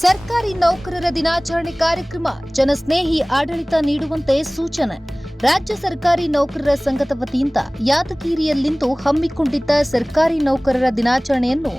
ಸರ್ಕಾರಿ ನೌಕರರ ದಿನಾಚರಣೆ ಕಾರ್ಯಕ್ರಮ ಜನಸ್ನೇಹಿ ಆಡಳಿತ ನೀಡುವಂತೆ ಸೂಚನೆ. ರಾಜ್ಯ ಸರ್ಕಾರಿ ನೌಕರರ ಸಂಘದ ವತಿಯಿಂದ ಯಾದಗಿರಿಯಲ್ಲಿಂದು ಹಮ್ಮಿಕೊಂಡಿದ್ದ ಸರ್ಕಾರಿ ನೌಕರರ ದಿನಾಚರಣೆಯನ್ನು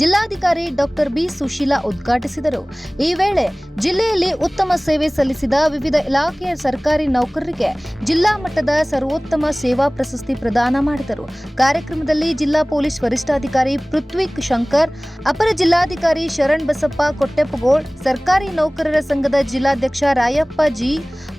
ಜಿಲ್ಲಾಧಿಕಾರಿ ಡಾಕ್ಟರ್ ಬಿ ಸುಶೀಲಾ ಉದ್ಘಾಟಿಸಿದರು. ಈ ವೇಳೆ ಜಿಲ್ಲೆಯಲ್ಲಿ ಉತ್ತಮ ಸೇವೆ ಸಲ್ಲಿಸಿದ ವಿವಿಧ ಇಲಾಖೆಯ ಸರ್ಕಾರಿ ನೌಕರರಿಗೆ ಜಿಲ್ಲಾ ಮಟ್ಟದ ಸರ್ವೋತ್ತಮ ಸೇವಾ ಪ್ರಶಸ್ತಿ ಪ್ರದಾನ ಮಾಡಿದರು. ಕಾರ್ಯಕ್ರಮದಲ್ಲಿ ಜಿಲ್ಲಾ ಪೊಲೀಸ್ ವರಿಷ್ಠಾಧಿಕಾರಿ ಪೃಥ್ವಿಕ್ ಶಂಕರ್, ಅಪರ ಜಿಲ್ಲಾಧಿಕಾರಿ ಶರಣ್ ಬಸಪ್ಪ ಕೊಟ್ಟೆಪ್ಪಗೋಳ್, ಸರ್ಕಾರಿ ನೌಕರರ ಸಂಘದ ಜಿಲ್ಲಾಧ್ಯಕ್ಷ ರಾಯಪ್ಪ ಜಿ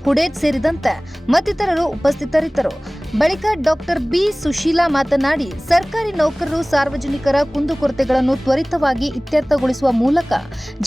ಹುಡೇದ್ ಸೇರಿದಂತೆ ಮತ್ತಿತರರು ಉಪಸ್ಥಿತರಿದ್ದರು. ಬಳಿಕ ಡಾಕ್ಟರ್ ಬಿ ಸುಶೀಲಾ ಮಾತನಾಡಿ, ಸರ್ಕಾರಿ ನೌಕರರು ಸಾರ್ವಜನಿಕರ ಕುಂದುಕೊರತೆಗಳನ್ನು ತ್ವರಿತವಾಗಿ ಇತ್ಯರ್ಥಗೊಳಿಸುವ ಮೂಲಕ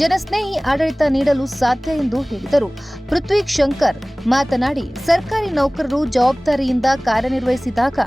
ಜನಸ್ನೇಹಿ ಆಡಳಿತ ನೀಡಲು ಸಾಧ್ಯ ಎಂದು ಹೇಳಿದರು. ಪೃಥ್ವಿಕ್ ಶಂಕರ್ ಮಾತನಾಡಿ, ಸರ್ಕಾರಿ ನೌಕರರು ಜವಾಬ್ದಾರಿಯಿಂದ ಕಾರ್ಯನಿರ್ವಹಿಸಿದಾಗ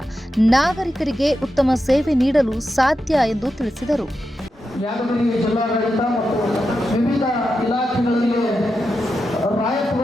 ನಾಗರಿಕರಿಗೆ ಉತ್ತಮ ಸೇವೆ ನೀಡಲು ಸಾಧ್ಯ ಎಂದು ತಿಳಿಸಿದರು. ಜಿಲ್ಲಾಡಳಿತ ಮತ್ತು ವಿವಿಧ ಇಲಾಖೆಗಳಿಗೆ ರಾಯಪಗೌಡ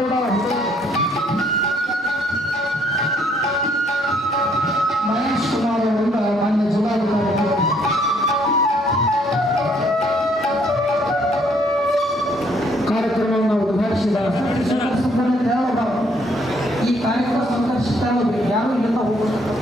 ಈ ಕಾರ್ಯಕ್ರಮ ಸಂಘರ್ಷಿಸ್ತಾ ಇರೋದು ಯಾರು ಇಲ್ಲಿಂದ ಹೋಗ್ಬೇಕು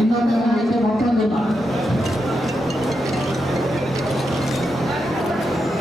ಇನ್ನೊಂದು ಐತೆ ಮತ್ತೊಂದಿಲ್ಲ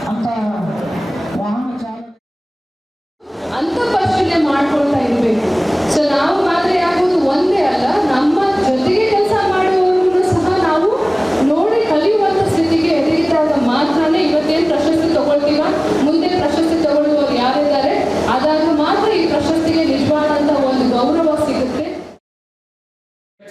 ಅಂತ ವಾಹನ ಚಾಲಕ ಅಂತ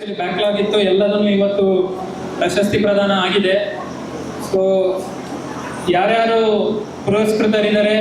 ಆಕ್ಚುಲಿ ಬ್ಯಾಕ್ಲಾಗ್ ಇತ್ತು, ಎಲ್ಲದನ್ನು ಇವತ್ತು ಪ್ರಶಸ್ತಿ ಪ್ರದಾನ ಆಗಿದೆ. ಸೊ ಯಾರ್ಯಾರು ಪುರಸ್ಕೃತರಿದ್ದಾರೆ,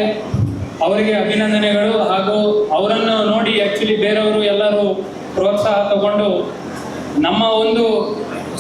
ಅವರಿಗೆ ಅಭಿನಂದನೆಗಳು. ಹಾಗೂ ಅವರನ್ನು ನೋಡಿ ಆ್ಯಕ್ಚುಲಿ ಬೇರೆಯವರು ಎಲ್ಲರೂ ಪ್ರೋತ್ಸಾಹ ತಗೊಂಡು ನಮ್ಮ ಒಂದು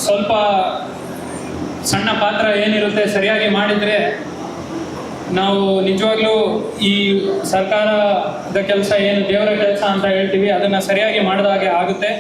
ಸ್ವಲ್ಪ ಸಣ್ಣ ಪಾತ್ರ ಏನಿರುತ್ತೆ ಸರಿಯಾಗಿ ಮಾಡಿದರೆ, ನಾವು ನಿಜವಾಗ್ಲೂ ಈ ಸರ್ಕಾರದ ಕೆಲಸ ಏನು ದೇವರ ಕೆಲಸ ಅಂತ ಹೇಳ್ತೀವಿ, ಅದನ್ನು ಸರಿಯಾಗಿ ಮಾಡಿದ ಹಾಗೆ ಆಗುತ್ತೆ.